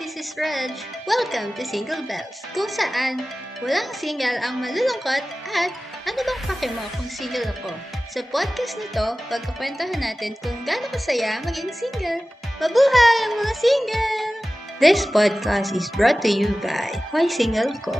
this is Reg. Welcome to Single Bells, kung saan walang single ang malulungkot at ano bang pake mo kung single ako. Sa podcast nito, pagkakwentuhan natin kung gaano kasaya maging single. Mabuhay ang mga single! This podcast is brought to you by Why Single Ko.